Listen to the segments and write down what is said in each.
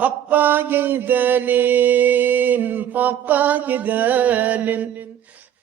Hakka gidelim, Hakka gidelim.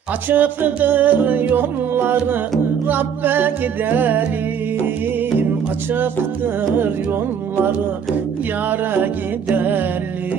Açıktır yolları, Rabbe gidelim. Açıktır yolları, Yara gidelim.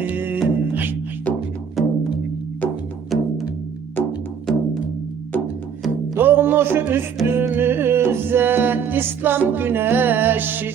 Doğmuş üstümüze İslam güneşi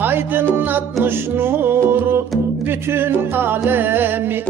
Aydınlatmış nuru bütün alemi.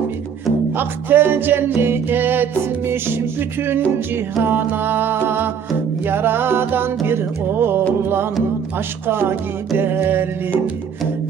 Hak tecelli etmiş bütün cihana. Yaradan bir olan aşka gidelim.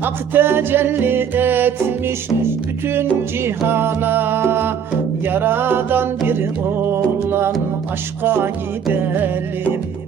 Hak tecelli etmiş bütün cihana. Yaradan bir olan aşka gidelim.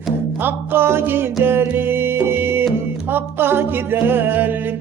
Hakka gidelim, Hakka gidelim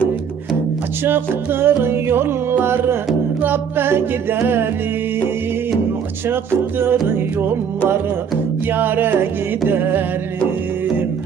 Açıktır yolları Rabbe gidelim. Açıktır yolları Yare gidelim.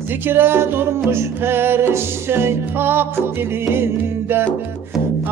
Zikre durmuş her şey hak dilinde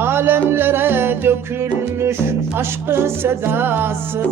Alemlere dökülmüş aşkı sedası.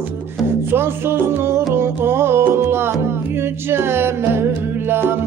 Sonsuz nuru olan yüce Mevlam.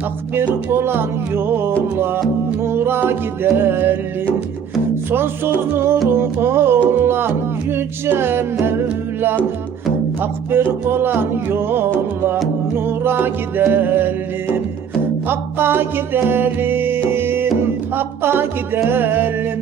Hak bir olan yola nura gidelim. Sonsuz nuru olan yüce Mevlam. Hak bir olan yola nura gidelim. Hakka gidelim, Hakka gidelim.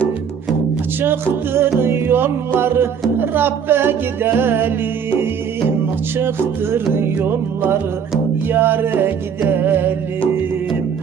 Açıktır yolları Rabbe gidelim. Açıktır yolları Yare gidelim.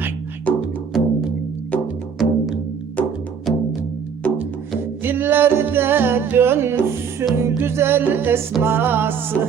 Dillerde dönsün güzel esması.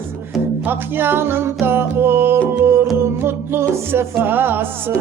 Hak yanında olur mutlu sefası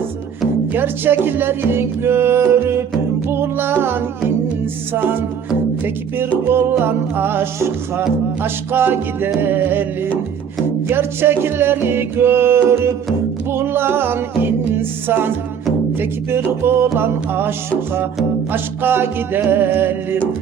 Gerçekleri görüp bulan insan Tek bir olan aşka, aşka gidelim. Gerçekleri görüp bulan insan Tek bir olan aşka, aşka gidelim.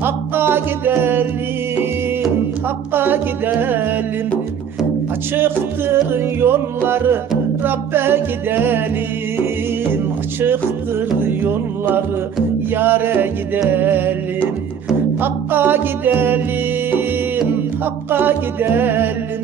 Hakka gidelim, Hakka gidelim. Açıktır yolları Rabbe gidelim Açıktır yolları Yare gidelim Hakka gidelim Hakka gidelim.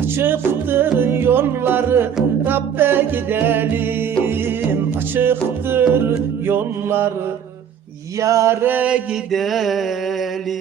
Açıktır yolları Rabbe gidelim. Açıktır yolları Yare gidelim